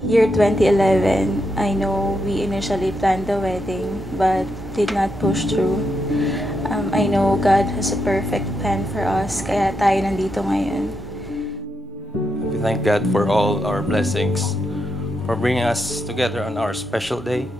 Year 2011, I know we initially planned the wedding but did not push through. Um, I know God has a perfect plan for us, kaya tayo nandito ngayon. We thank God for all our blessings, for bringing us together on our special day,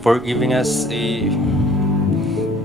for giving us a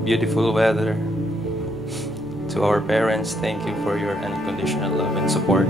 beautiful weather. To our parents, thank you for your unconditional love and support.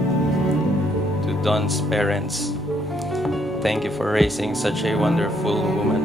To Dawn's parents, thank you for raising such a wonderful woman.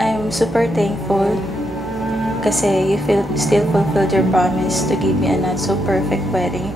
I'm super thankful kasi you feel, still fulfilled your promise to give me a not so perfect wedding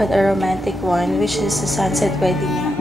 but a romantic one which is a sunset wedding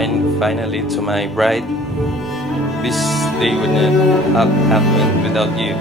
Fin- finally, to my bride, this day would not have happened without you.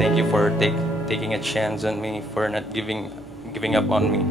Thank you for take, taking a chance on me, for not giving, giving up on me.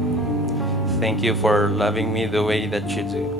Thank you for loving me the way that you do.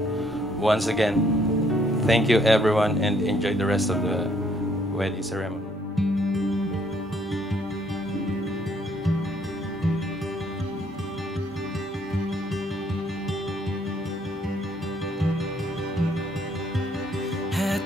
Once again, thank you everyone and enjoy the rest of the wedding ceremony.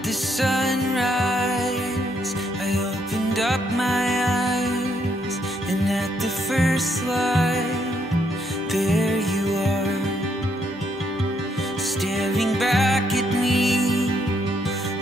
The sunrise, I opened up my eyes, and at the first light, there you are, staring back at me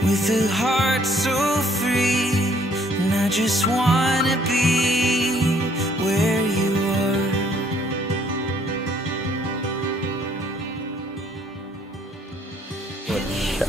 with a heart so free. And I just wanna be where you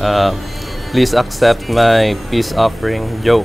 are. Uh, please accept my peace offering, Joe.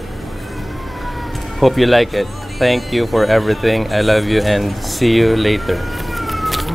Hope you like it. Thank you for everything. I love you and see you later.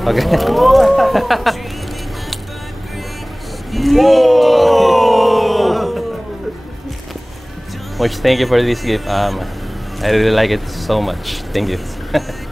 Okay. Much thank you for this gift. Um, I really like it so much. Thank you.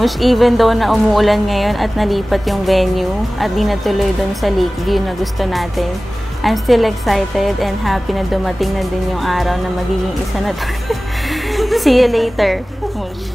Mush, even though na umuulan ngayon at nalipat yung venue at di natuloy doon sa Lakeview na gusto natin, I'm still excited and happy na dumating na din yung araw na magiging isa na tayo. See you later, Mush.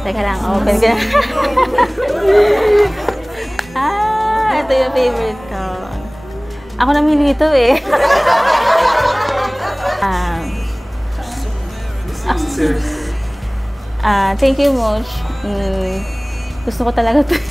Teka lang, open ka. ah, ito yung favorite ko. Ako namili ito eh. um, Ah, thank you, Moch. Mm, gusto ko talaga to.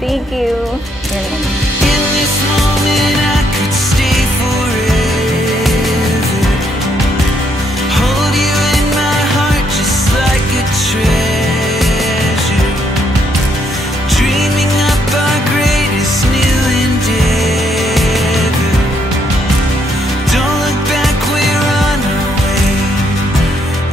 thank you.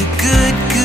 Good, good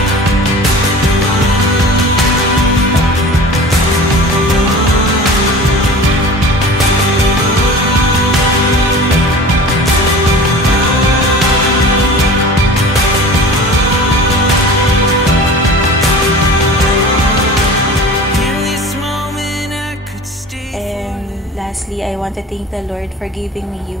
lastly, I want to thank the Lord for giving me you.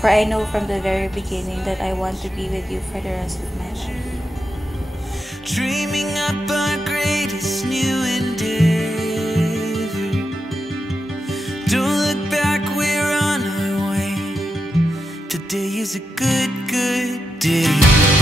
For I know from the very beginning that I want to be with you for the rest of my life. Dreaming up our greatest new endeavor. Don't look back, we're on our way. Today is a good, good day.